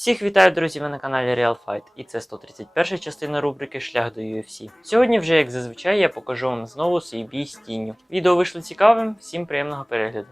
Всіх вітаю, друзі, ви на каналі Real Fight, і це 131 частина рубрики Шлях до UFC. Сьогодні, вже як зазвичай, я покажу вам знову свій бій з тінню. Відео вийшло цікавим, всім приємного перегляду.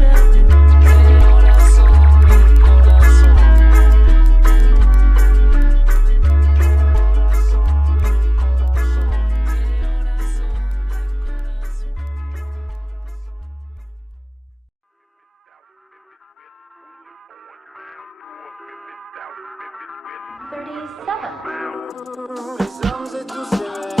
37.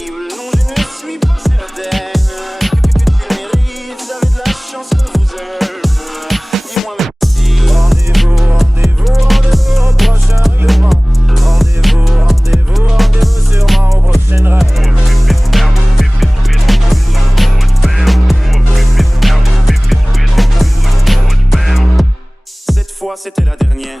c'était la dernière.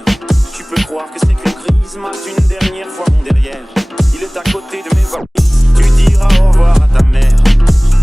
Tu peux croire que c'est qu'une crise, mate une dernière fois mon derrière. Il est à côté de mes valises, tu diras au revoir à ta mère.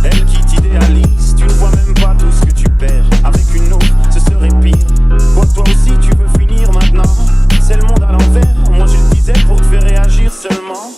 Elle qui t'idéalise, tu ne vois même pas tout ce que tu perds. Avec une autre, ce serait pire. Quoi, toi aussi tu veux finir maintenant? C'est le monde à l'envers, moi je le disais pour te faire réagir seulement.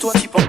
Toi tu penses.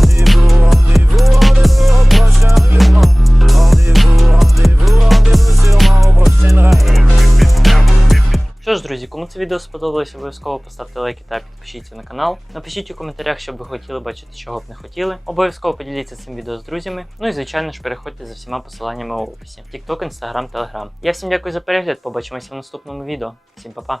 Кому це відео сподобалось, обов'язково поставте лайки та підпишіться на канал. Напишіть у коментарях, що ви хотіли бачити, чого б не хотіли. Обов'язково поділіться цим відео з друзями. Ну і звичайно ж переходьте за всіма посиланнями у описі: TikTok, Instagram, Telegram. Я всім дякую за перегляд. Побачимося в наступному відео. Всім па-па!